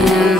in